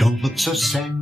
Don't look so sad.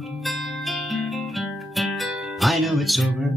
I know it's over.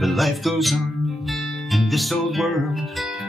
But life goes on, and this old world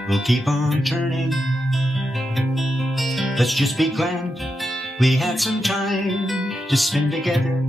will keep on turning. Let's just be glad we had some time to spend together.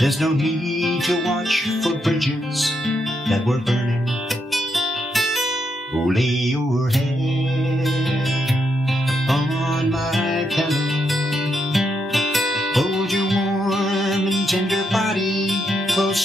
There's no need to watch for bridges that were burning. Lay your head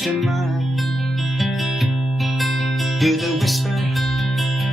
mine. Hear the whisper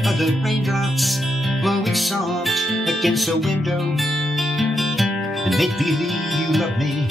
of the raindrops blowing soft against the window. And make believe you love me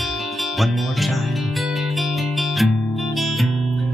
one more time.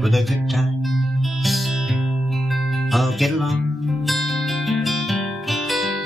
For the good times, I'll get along.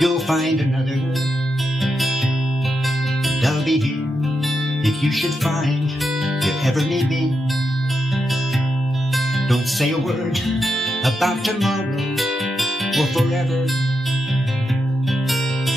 You'll find another. I'll be here if you should find you ever need me. Don't say a word about tomorrow or forever.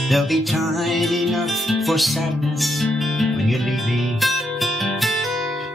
There'll be time enough for sadness when you leave me.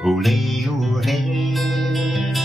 Oh, lay your head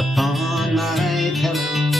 upon my pillow.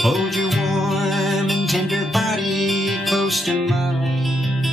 Hold your warm and tender body close to mine.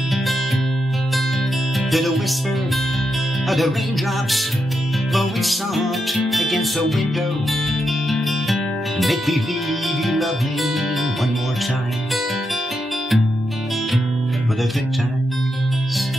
Hear the whisper of the raindrops blowing soft against the window. And make believe you love me one more time. For the good times.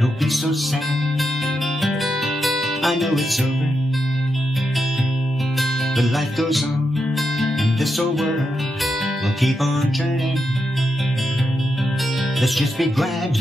Don't be so sad. I know it's over. But life goes on, and this old world will keep on turning. Let's just be glad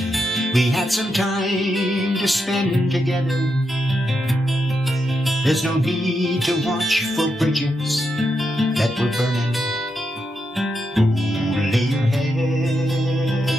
we had some time to spend together. There's no need to watch for bridges that were burning. Oh, lay your head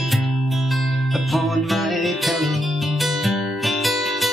upon my pillow.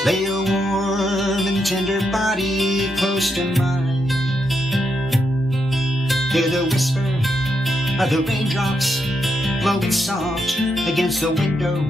Lay your warm and tender body close to mine. Hear the whisper of the raindrops blowing soft against the window.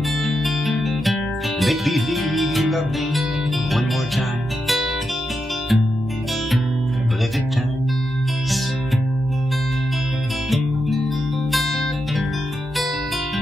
Make believe you love me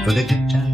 for the good times.